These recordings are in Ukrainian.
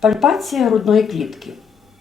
Пальпація грудної клітки.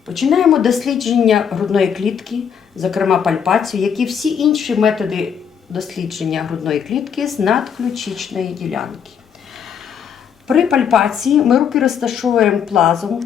Починаємо дослідження грудної клітки, зокрема пальпацію, як і всі інші методи дослідження грудної клітки з надключичної ділянки. При пальпації ми руки розташовуємо плазом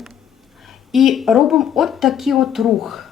і робимо от такий от рух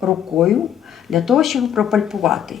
рукою для того, щоб пропальпувати.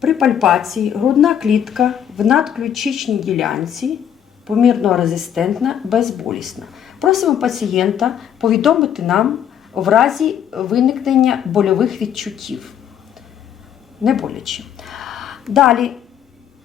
При пальпації грудна клітка в надключичній ділянці помірно резистентна, безболісна. Просимо пацієнта повідомити нам в разі виникнення больових відчуттів. Не боляче. Далі,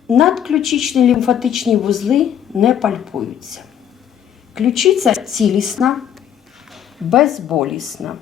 надключичні лімфатичні вузли не пальпуються. Ключиця цілісна, безболісна.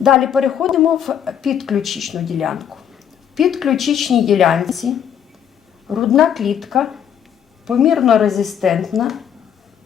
Далі переходимо в підключичну ділянку. В підключичній ділянці грудна клітка помірно резистентна,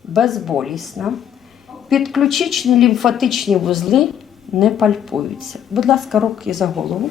безболісна. Підключичні лімфатичні вузли не пальпуються. Будь ласка, руки за голову.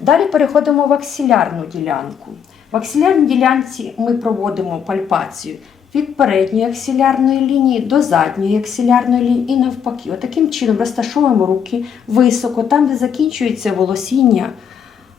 Далі переходимо в аксилярну ділянку. В аксилярній ділянці ми проводимо пальпацію від передньої аксилярної лінії до задньої аксилярної лінії і навпаки. Отаким чином розташовуємо руки високо, там, де закінчується волосіння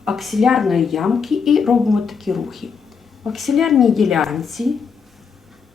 аксилярної ямки, і робимо такі рухи. В аксилярній ділянці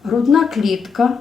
грудна клітка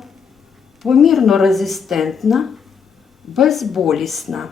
помірно резистентна, безболісна.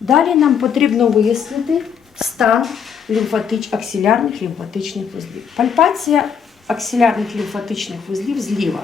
Далі нам потрібно вияснити стан лімфатич... аксилярних лімфатичних вузлів. Пальпація аксилярних лімфатичних вузлів зліва.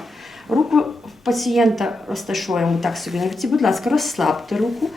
Руку пацієнта розташуємо так собі на руці. Будь ласка, розслабте руку.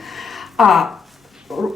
А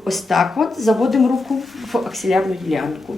ось так от заводимо руку в аксилярну ділянку.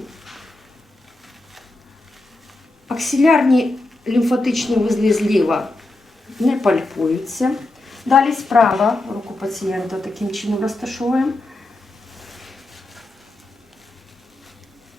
Аксилярні лімфатичні вузли зліва не пальпуються. Далі справа руку пацієнта таким чином розташовуємо.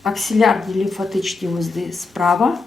Аксилярні лімфатичні вузли справа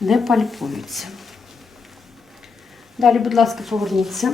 не пальпуються. Далі, будь ласка, поверніться.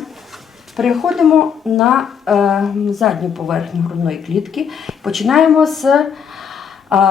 Переходимо на е, задню поверхню грудної клітки. Починаємо з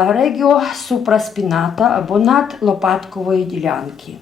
регіо супраспіната або надлопаткової ділянки.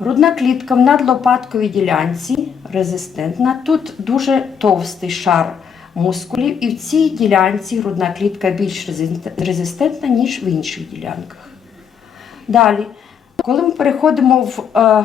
Грудна клітка в надлопатковій ділянці резистентна. Тут дуже товстий шар мускулів, і в цій ділянці грудна клітка більш резистентна, ніж в інших ділянках. Далі, коли ми переходимо в, е,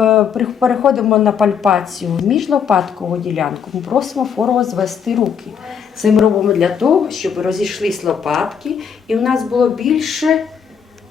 е, при- переходимо на пальпацію в міжлопаткову ділянку, ми просимо форово звести руки. Це ми робимо для того, щоб розійшлись лопатки, і у нас було більше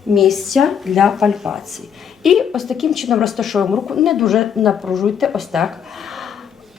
місця для пальпації. І ось таким чином розташуємо руку, не дуже напружуйте, ось так.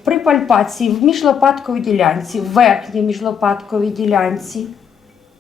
При пальпації в міжлопатковій ділянці, в верхній міжлопатковій ділянці,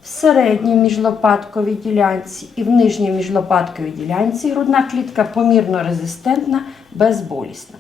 в середній міжлопатковій ділянці і в нижній міжлопатковій ділянці грудна клітка помірно резистентна, безболісна.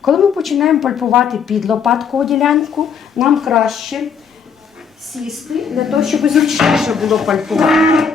Коли ми починаємо пальпувати підлопаткову ділянку, нам краще сісти для того, щоб зручніше було пальпувати.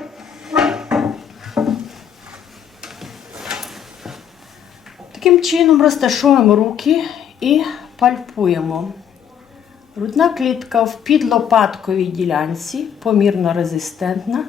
Таким чином розташуємо руки і пальпуємо. Грудна клітка в підлопатковій ділянці помірно резистентна,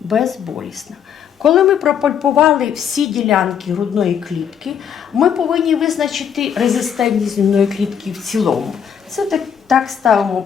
безболісна. Коли ми пропальпували всі ділянки грудної клітки, ми повинні визначити резистентність грудної клітки в цілому. Це так, так ставимо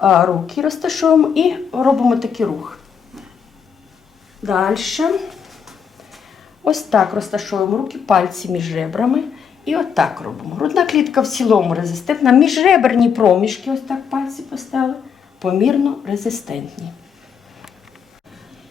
руки, розташуємо і робимо такий рух. Далі. Ось так розташовуємо руки, пальці між ребрами. І отак робимо. Грудна клітка в цілому резистентна. Міжреберні проміжки, ось так пальці поставили, помірно резистентні.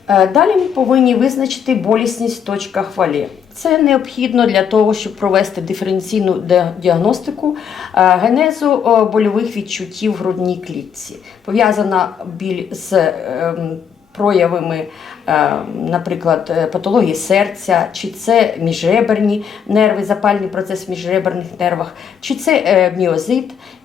Е, Далі ми повинні визначити болісність в точках валі. Це необхідно для того, щоб провести диференційну діагностику е, генезу е, больових відчуттів в грудній клітці. Пов'язана біль з ем, проявами, е, наприклад, е, патології серця, чи це міжреберні нерви, запальний процес в міжреберних нервах, чи це е, міозит.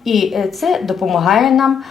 І це допомагає нам,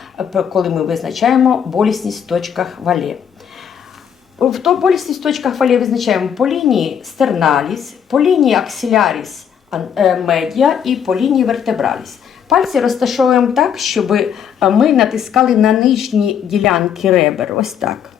коли ми визначаємо болісність в точках валі. В то болісність в точках валі визначаємо по лінії стерналіс, по лінії е, медіа і по лінії вертебраліс. Пальці розташовуємо так, щоб ми натискали на нижні ділянки ребер. Ось так.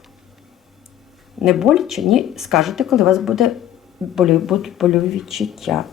Не боляче, ні, скажете, коли у вас буде будуть больові відчуття.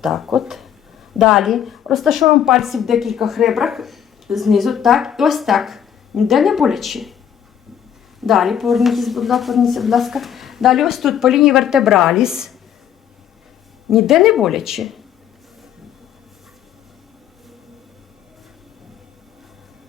Так от. Далі розташовуємо пальці в декількох ребрах знизу. Так, і ось так. Ніде не боляче. Далі поверніться, будь ласка, поверніться, будь ласка. Далі ось тут по лінії вертебраліс. Ніде не боляче.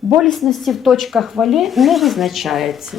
Болісності в точках валі не визначається.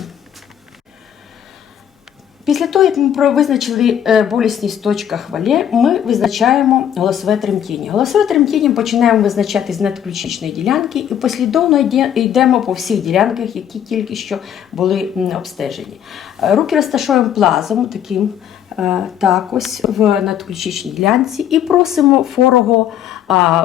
Після того, як ми визначили е, болісність в точках ми визначаємо голосове тремтіння. Голосове тремтіння починаємо визначати з надключичної ділянки і послідовно йдемо по всіх ділянках, які тільки що були обстежені. Е, Руки розташуємо плазом, таким е, так ось в надключичній ділянці, і просимо форого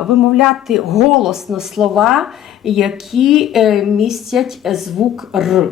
вимовляти голосно слова, які містять звук Р.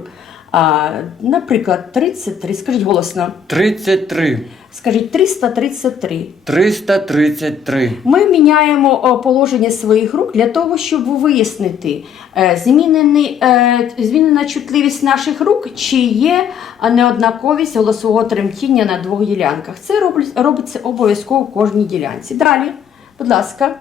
А, наприклад, 33, скажіть голосно. 33, Скажіть 333. 333, Ми міняємо положення своїх рук для того, щоб вияснити, е, змінений, е, змінена чутливість наших рук, чи є е, неоднаковість голосового тремтіння на двох ділянках. Це робить- робиться обов'язково в кожній ділянці. Далі, будь ласка.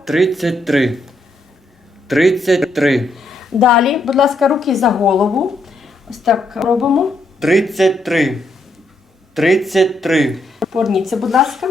33, 33, Далі, будь ласка, руки за голову. Ось так робимо. 33, 33, Поверніться, будь ласка.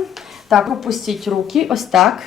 Так, опустіть руки. Ось так.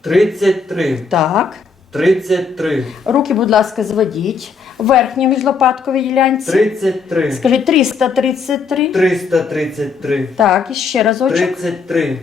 33, Так. 33, Руки, будь ласка, зведіть. Верхню міжлопатковій ділянці. 33, Скажіть 333. 333, Так, і ще разочок. 33,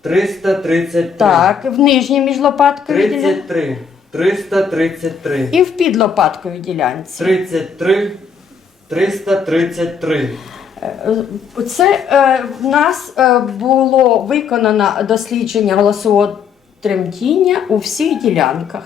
333, Так, в нижній міжлопатковій ділянці. 33, 333, І в підлопатковій ділянці. 33, 333. Е, Це е, в нас е, було виконано дослідження голосового тремтіння у всіх ділянках.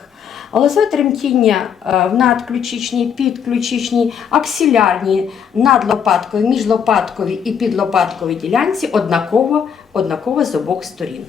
Голосове тремтіння е, в надключичній, підключичній, аксилярній, надлопатковій, міжлопатковій і підлопатковій ділянці однаково, однаково з обох сторін.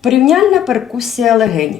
Порівняльна перкусія легень.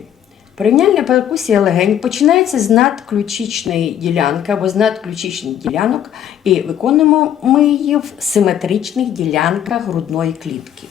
Порівняльна перкусія легень починається з надключичної ділянки або з надключичних ділянок, і виконуємо ми її в симетричних ділянках грудної клітки.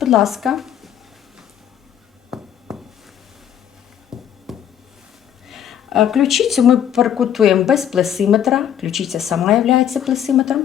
Будь ласка. Е, Ключицю ми перкутуємо без плесиметра. Ключиця сама є плесиметром.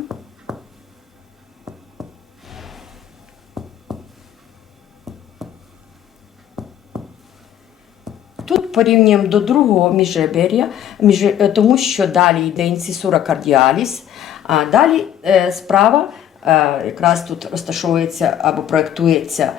Порівнюємо до другого міжребер'я, між, е, тому що далі йде інцисура кардіаліс, а далі е, справа е, якраз тут розташовується або проєктується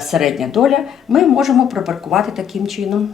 середня доля, ми можемо пропаркувати таким чином.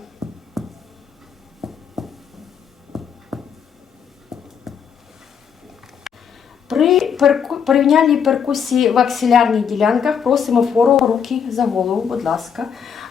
При перку... порівняльній перкусії в аксилярних ділянках просимо фору руки за голову, будь ласка.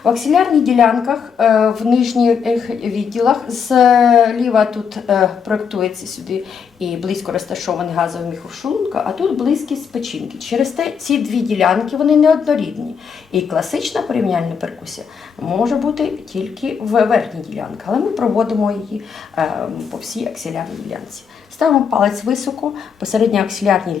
В аксилярних ділянках е, в нижніх відділах зліва тут е, проєктується сюди і близько розташований газовий міхур а тут близькість печінки. Через те ці дві ділянки вони неоднорідні. І класична порівняльна перкусія може бути тільки в верхній ділянці, але ми проводимо її е, по всій аксилярній ділянці. Ставимо палець високо посередньо аксилярній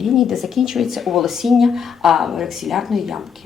лінії, де закінчується оволосіння аксилярної ямки.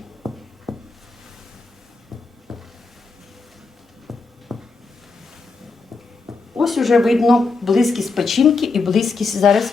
Ось уже видно близькість печінки і близькість зараз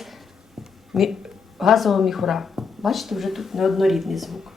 газового міхура. Бачите, вже тут неоднорідний звук.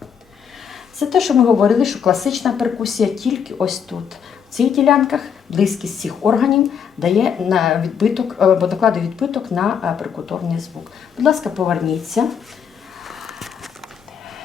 Це те, що ми говорили, що класична перкусія тільки ось тут. В цих ділянках близькість цих органів дає на відбиток, е, або накладує відбиток на е, перкуторний звук. Будь ласка, поверніться.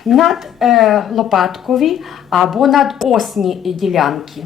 Над е, лопаткові або над осні ділянки.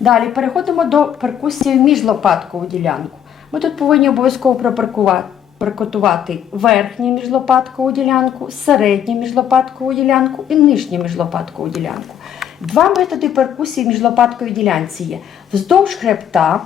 Далі переходимо до перкусії в міжлопаткову ділянку. Ми тут повинні обов'язково пропаркувати. Прикотувати верхню міжлопаткову ділянку, середню міжлопаткову ділянку і нижню міжлопаткову ділянку. Два методи перкусії в міжлопатковій ділянці є вздовж хребта.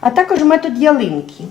А також метод ялинки.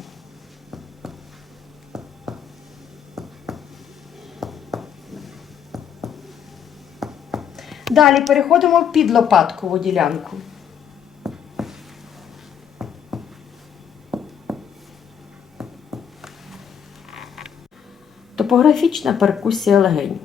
Далі переходимо в підлопаткову ділянку. Топографічна перкусія легень.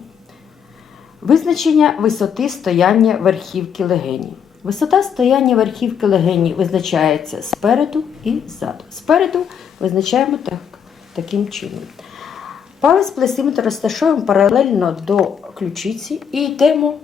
Визначення висоти стояння верхівки легені. Висота стояння верхівки легені визначається спереду і ззаду. Спереду визначаємо так, таким чином. Палець плесиметр розташовуємо паралельно до ключиці і йдемо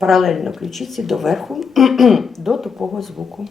паралельно ключиці до верху, до тупого звуку.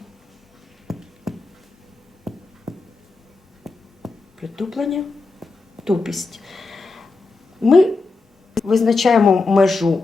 Притуплення, тупість. Ми визначаємо межу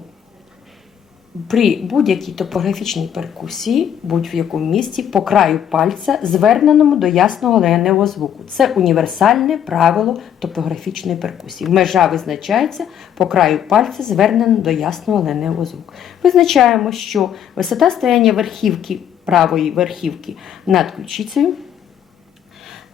при будь-якій топографічній перкусії, будь в якому місці, по краю пальця, зверненому до ясного легеневого звуку. Це універсальне правило топографічної перкусії. Межа визначається по краю пальця, зверненому до ясного легеневого звуку. Визначаємо, що висота стояння верхівки правої верхівки над ключицею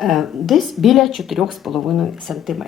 е, десь біля 4,5 см.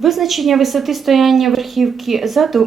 Визначення висоти стояння верхівки заду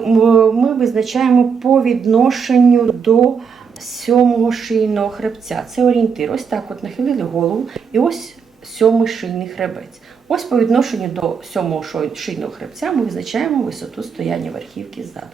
ми визначаємо по відношенню до сьомого шийного хребця. Це орієнтир. Ось так от нахилили голову, і ось сьомий шийний хребець. Ось по відношенню до сьомого шийного хребця ми визначаємо висоту стояння верхівки ззаду.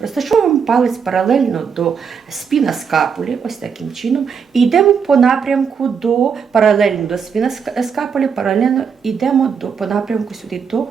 Розташовуємо палець паралельно до спіна скапулі, ось таким чином, і йдемо по напрямку до паралельно до спіна скапулі, паралельно йдемо до, по напрямку сюди до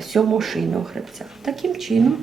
сьомого шийного хребця. Таким чином.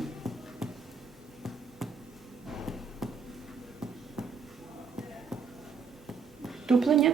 Туплення,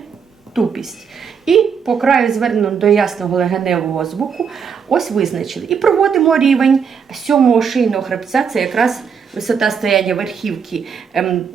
тупість. І по краю звернено до ясного легеневого звуку, ось визначили. І проводимо рівень сьомого шийного хребця, це якраз висота стояння верхівки ем,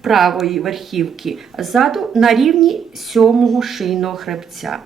правої верхівки ззаду на рівні сьомого шийного хребця.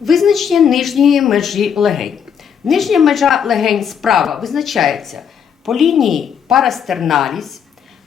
Визначення нижньої межі легень. Нижня межа легень справа визначається по лінії парастерналіс,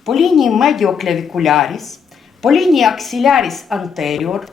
по лінії медіоклявікуляріс, по лінії аксиляріс антеріор,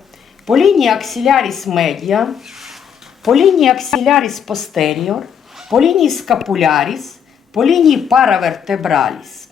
по лінії аксиляріс медіа, по лінії аксиляріс постеріор, по лінії скапуляріс, по лінії паравертебраліс.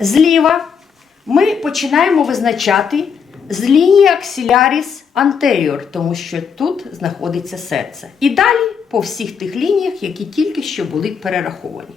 Зліва ми починаємо визначати з лінії аксиляріс anterior, тому що тут знаходиться серце. І далі по всіх тих лініях, які тільки що були перераховані.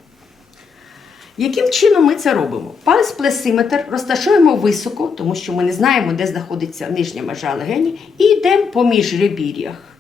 Яким чином ми це робимо? Палець плесиметр розташуємо високо, тому що ми не знаємо, де знаходиться нижня межа легені, і йдемо поміж ребір'ях.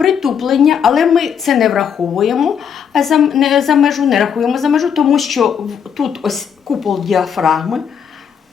Притуплення, але ми це не враховуємо за, не, за межу, не рахуємо за межу, тому що тут ось купол діафрагми.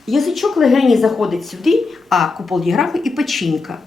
Язичок легені заходить сюди, а купол діафрагми і печінка.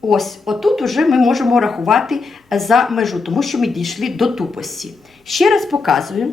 Ось, отут уже ми можемо рахувати за межу, тому що ми дійшли до тупості. Ще раз показую.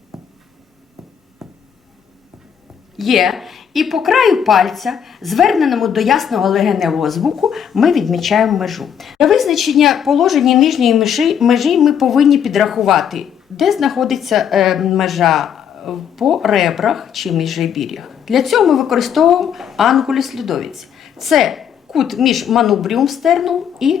Є. І по краю пальця, зверненому до ясного легеневого звуку, ми відмічаємо межу. Для визначення положення нижньої межі, межі ми повинні підрахувати, де знаходиться е, межа е, по ребрах чи міжребір'ях. Для цього ми використовуємо ангуліс людовіць. Це кут між манубріум стернум і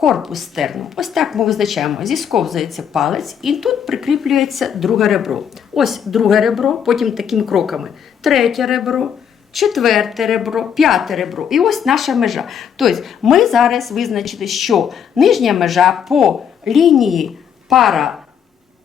корпус стерну. Ось так ми визначаємо. Зісковзується палець, і тут прикріплюється друге ребро. Ось друге ребро, потім такими кроками. Третє ребро, четверте ребро, п'яте ребро. І ось наша межа. Тобто ми зараз визначили, що нижня межа по лінії пара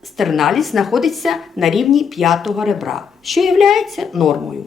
стерналіс знаходиться на рівні п'ятого ребра, що є нормою.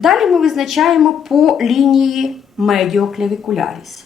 Далі ми визначаємо по лінії медіоклявікуляріс.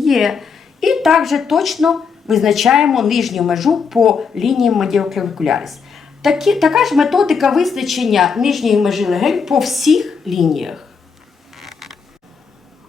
Є. І також точно визначаємо нижню межу по лінії медіоклавікуляріс. Такі, така ж методика визначення нижньої межі легень по всіх лініях.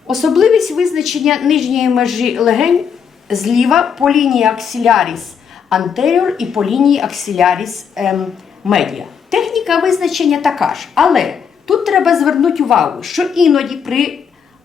Особливість визначення нижньої межі легень зліва по лінії аксиляріс антеріор і по лінії аксиляріс ем, медіа. Техніка визначення така ж, але тут треба звернути увагу, що іноді при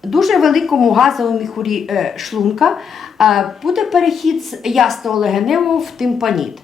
дуже великому газовому міхурі е, шлунка е, буде перехід з ясного легеневого в тимпаніт.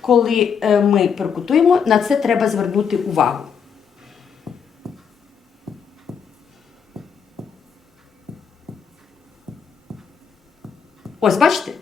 Коли е, ми перкутуємо, на це треба звернути увагу. Ось, бачите?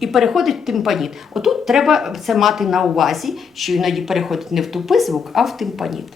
І переходить в тимпаніт. Отут треба це мати на увазі, що іноді переходить не в тупий звук, а в тимпаніт.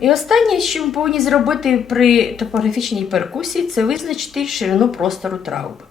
І останнє, що ми повинні зробити при топографічній перкусії, це визначити ширину простору трауби.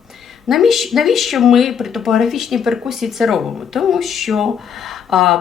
Навіщо ми при топографічній перкусії це робимо? Тому що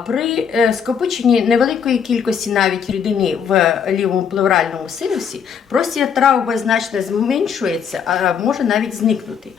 при е, скопиченні невеликої кількості навіть рідини в лівому плевральному синусі простір трауби значно зменшується, а може навіть зникнути.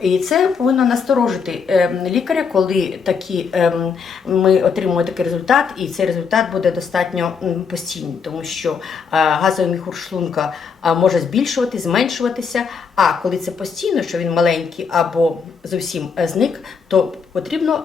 І це повинно насторожити ем, лікаря, коли такі, ем, ми отримуємо такий результат, і цей результат буде достатньо постійний, тому що е, газовий міхур шлунка е, може збільшувати, зменшуватися. А коли це постійно, що він маленький або зовсім е, зник, то потрібно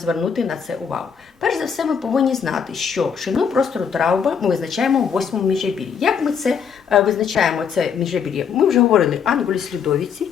звернути на це увагу. Перш за все, ми повинні знати, що ширину простору трауба ми визначаємо в восьмому міжребір'ї. Як ми це визначаємо це міжребір'я? Ми вже говорили ангулі слідовіці.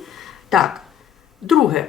Так, друге,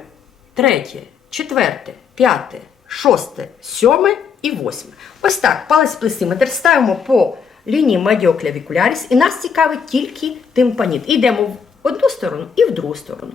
третє, четверте, п'яте, шосте, сьоме і восьме. Ось так, палець плесиметр ставимо по лінії медіоклявікуляріс, і нас цікавить тільки тимпаніт. Йдемо в одну сторону і в другу сторону.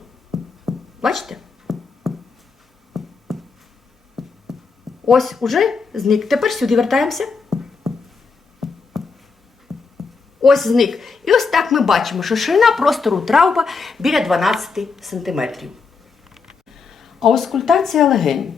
Бачите? Ось уже зник. Тепер сюди вертаємося. Ось зник. І ось так ми бачимо, що ширина простору трауба біля 12 см. Аускультація легень.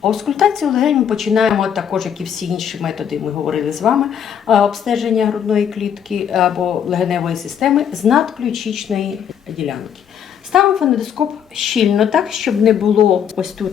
Аускультацію легень ми починаємо також, як і всі інші методи, ми говорили з вами, е, обстеження грудної клітки або легеневої системи з надключичної ділянки. Ставимо фонендоскоп щільно так, щоб не було ось тут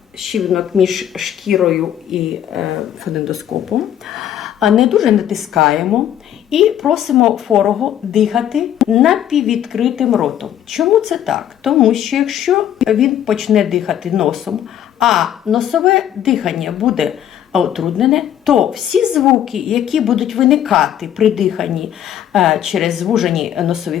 щілинок між шкірою і е, фонендоскопом. А Не дуже натискаємо і просимо форого дихати напіввідкритим ротом. Чому це так? Тому що якщо він почне дихати носом, а носове дихання буде отруднене, то всі звуки, які будуть виникати при диханні е, через звужені носові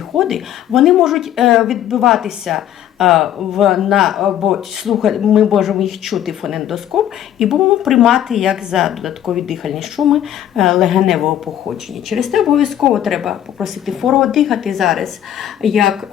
ходи, вони можуть е, відбиватися е, в, на, або слуха, ми можемо їх чути фонендоскоп і будемо приймати як за додаткові дихальні шуми легеневого походження. Через те обов'язково треба попросити форого дихати зараз, як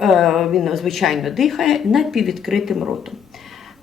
він звичайно дихає, напіввідкритим ротом.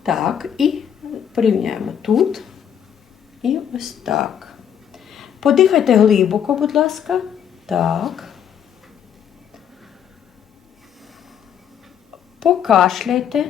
Так, і порівняємо тут. І ось так. Подихайте глибоко, будь ласка. Так. Покашляйте.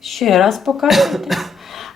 Ще раз покашляйте.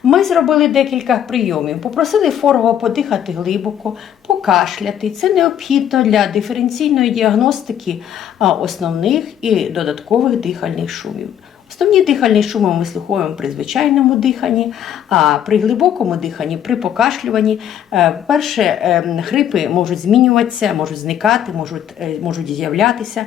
Ми зробили декілька прийомів. Попросили форого подихати глибоко, покашляти. Це необхідно для диференційної діагностики основних і додаткових дихальних шумів. Основні дихальні шуми ми вислуховуємо при звичайному диханні, а при глибокому диханні, при покашлюванні, е, перше е, хрипи можуть змінюватися, можуть зникати, можуть, е, можуть з'являтися.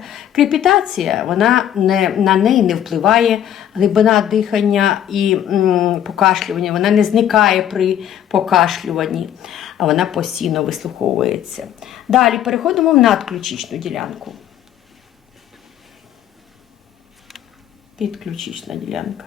Крепітація, вона не, на неї не впливає глибина дихання і м, покашлювання, вона не зникає при покашлюванні, а вона постійно вислуховується. Далі переходимо в надключичну ділянку. Підключична ділянка.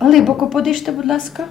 Глибоко подиште, будь ласка.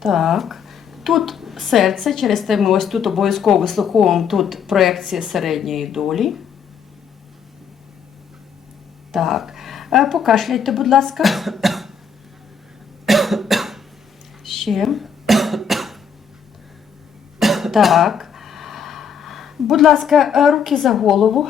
Так. Тут серце, через те ми ось тут обов'язково вислуховуємо тут проекція середньої долі. Так. Е, Покашляйте, будь ласка. Ще. Так. Будь ласка, е, руки за голову.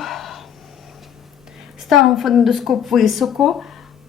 Ставимо фонендоскоп високо,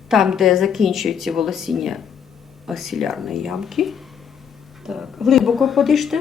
там, де закінчується волосіння осілярної ямки. Так, глибоко подиште.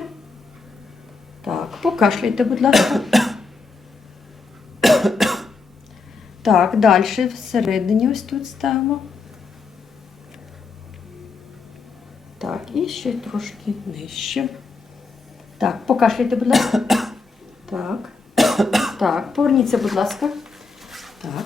Так, покашляйте, будь ласка. Так, далі всередині ось тут ставимо. Так, і ще трошки нижче. Так, покашляйте, будь ласка. Так. Поверніться, будь ласка. Так.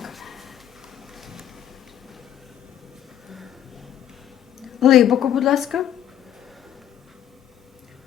Глибоко, будь ласка.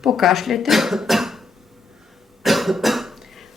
Покашляйте.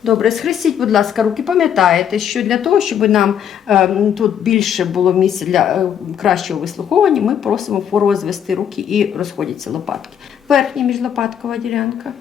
Добре, схрестіть, будь ласка, руки. Пам'ятаєте, що для того, щоб нам е, тут більше було місця для е, кращого вислуховування, ми просимо порозвести руки і розходяться лопатки. Верхня міжлопаткова ділянка.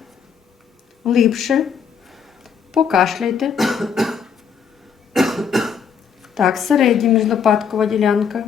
Глибше. Покашляйте. Так, середня міжлопаткова ділянка.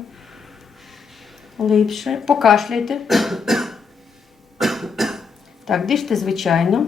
Глибше. Покашляйте. Так, диште, звичайно.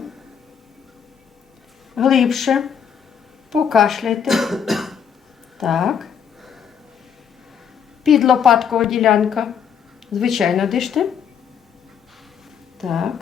Глибше. Покашляйте. Так. Підлопаткова ділянка. Звичайно, диште. Так.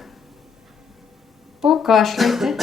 Покашляйте.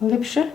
Глибше.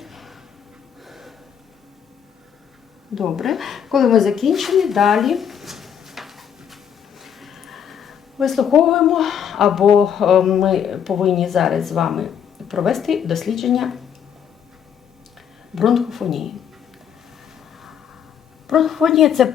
Добре. Коли ми закінчили, далі вислуховуємо, або е, ми повинні зараз з вами провести дослідження бронхофонії. Бронхофонія це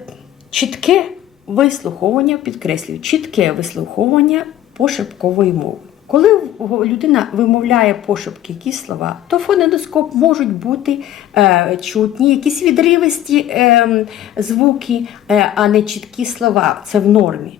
чітке вислуховування, підкреслюю, чітке вислуховування пошепкової мови. Коли людина вимовляє пошепки якісь слова, то фонендоскоп можуть бути е, чутні, якісь відривисті е, звуки, е, а не чіткі слова. Це в нормі.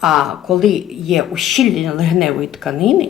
А коли є ущільнення легневої тканини,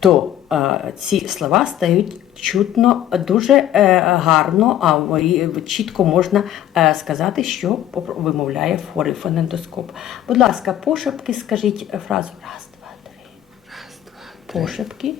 то е, ці слова стають чутно дуже е, гарно, а чітко можна е, сказати, що вимовляє хворий фонендоскоп. Будь ласка, пошепки скажіть фразу раз, два, три. Раз, два, три. Пошепки.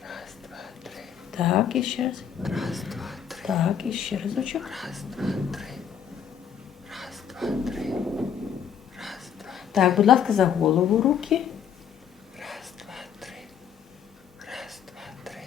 Раз, два, три. Так, і ще раз. Раз, два, три. Так, і ще разочок. Раз, два, три. Раз, два, три. Раз, два, Так, будь ласка, за голову руки. раз, два, три. Раз, два, три.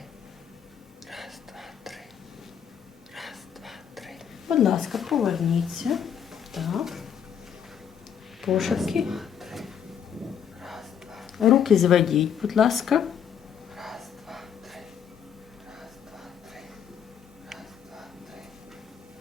Раз, два, три. Раз, два, три. Будь ласка, поверніться. Так. Пошепки. Раз, два, Руки зведіть, будь ласка. Раз, два, три. Раз, два, три. Раз, два, три.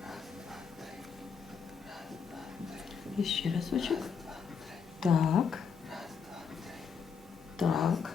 Раз, два, три. Раз, два, три. І ще разочок. Так. Раз, два, три. Так.